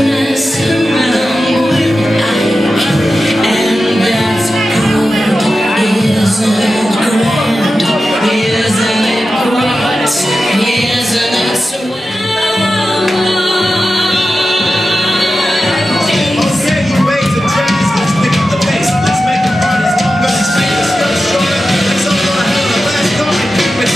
happiness a my